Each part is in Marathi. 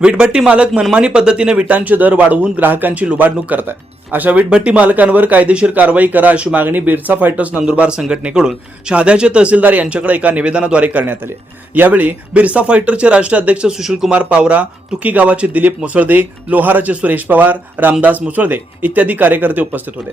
वीटभट्टी मालक मनमानी पद्धतीने विटांचे दर वाढवून ग्राहकांची लुबाडणूक करतात. अशा वीटभट्टी मालकांवर कायदेशीर कारवाई करा अशी मागणी बिरसा फायटर्स नंदुरबार संघटनेकडून शहाद्याचे तहसीलदार यांच्याकडे एका निवेदनाद्वारे करण्यात आली यावेळी बिरसा फायटरचे राष्ट्रीय अध्यक्ष सुशीलकुमार पावरा टुकी गावाचे दिलीप मुसळदे लोहाराचे सुरेश पवार रामदास मुसळदे इत्यादी कार्यकर्ते उपस्थित होते.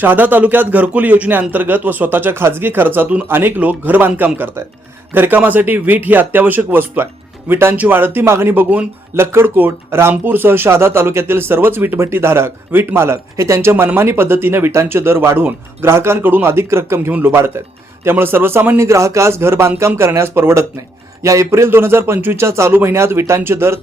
शहादा तालुक्यात घरकुल योजनेअंतर्गत व स्वतःच्या खाजगी खर्चातून अनेक लोक घर बांधकाम करतायत. घरकामासाठी वीट ही अत्यावश्यक वस्तू आहे. विटांची वाढती मागणी बघून लक्कडकोट रामपूरसह शहादा तालुक्यातील सर्वच विटभट्टीधारक वीट मालक हे त्यांच्या मनमानी पद्धतीने विटांचे दर वाढवून ग्राहकांकडून अधिक रक्कम घेऊन लुबाडत आहेत त्यामुळे सर्वसामान्य ग्राहकास घर बांधकाम करण्यास परवडत नाही. या एप्रिल दोन हजार पंचवीसच्या चालू महिन्यात विटांचे दर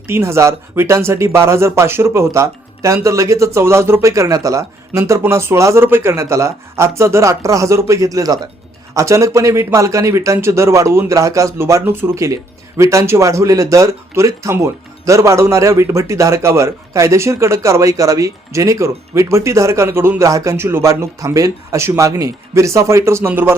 तीन हजार विटांसाठी बारा हजार पाचशे रुपये होता. त्यानंतर लगेच चौदा हजार रुपये करण्यात आला. नंतर पुन्हा सोळा हजार रुपये करण्यात आला. आजचा दर अठरा हजार रुपये घेतले जात आहे अचानकपणे वीट मालकांनी विटांचे दर वाढवून ग्राहकास लुबाडणूक सुरू केली विटांचे वाढवलेले दर त्वरित थांबवून दर वाढवणाऱ्या वीटभट्टी धारकावर कायदेशीर कडक कारवाई करावी जेणेकरून वीटभट्टी धारकांकडून ग्राहकांची लुबाडणूक थांबेल अशी मागणी बिरसा फायटर्स नंदुरबार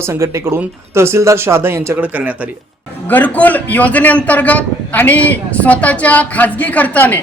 संघटनेकडून तहसीलदार शहादा यांच्याकडे करण्यात आली घरकुल योजनेअंतर्गत आणि स्वतःच्या खाजगी खर्चाने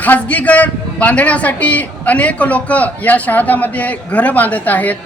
खाजगी घर बांधण्यासाठी अनेक लोक या शहादामध्ये घरं बांधत आहेत.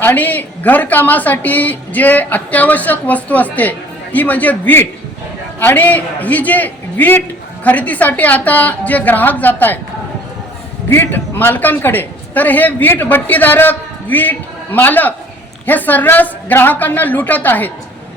आणि घरकामासाठी जे अत्यावश्यक वस्तू असते ती म्हणजे वीट. आणि ही जी वीट खरेदीसाठी आता जे ग्राहक जात आहेत वीट मालकांकडे तर हे वीट भट्टीधारक वीट मालक हे सर्रास ग्राहकांना लुटत आहेत.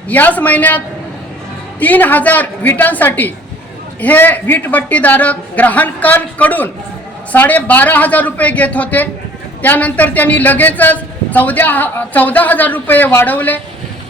याच महिन्यात तीन हजार विटांसाठी हे वीट भट्टीधारक ग्राहकांकडून साडेबारा हजार रुपये घेत होते. त्यानंतर त्यांनी लगेचच चौदा चौदा हजार रुपये वाढवले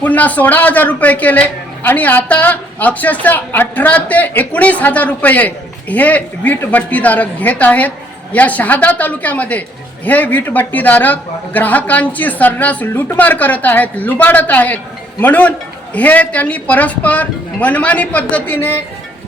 पुन्हा सोळा हजार रुपये केले. आणि आता अक्षरशः अठरा ते एकोणीस हजार रुपये हे वीटभट्टीधारक घेत आहेत. या शहादा तालुक्यामध्ये हे वीटभट्टीधारक ग्राहकांची सर्रास लुटमार करत आहेत लुबाडत आहेत. म्हणून हे त्यांनी परस्पर मनमानी पद्धतीने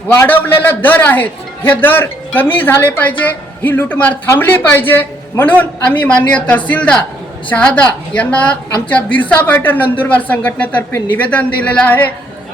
वाढवलेले दर आहेत. हे दर कमी झाले पाहिजे ही लूटमार थांबली पाहिजे. म्हणून आम्ही माननीय तहसीलदार शहादा यांना आमच्या बिरसा पैठण नंदुरबार संघटनेतर्फे निवेदन दिलेलं आहे.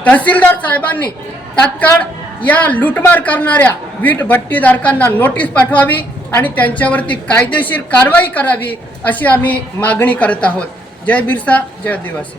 तहसीलदार साहेबांनी तात्काळ या लूटमार करणाऱ्या वीट भट्टीधारकांना नोटीस पाठवावी आणि त्यांच्यावरती कायदेशीर कारवाई करावी अशी आम्ही मागणी करत आहोत. जय बिरसा जय आदिवासी.